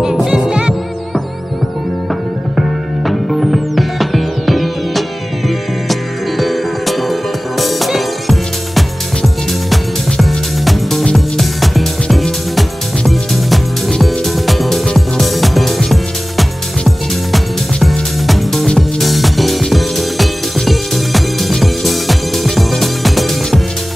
It's just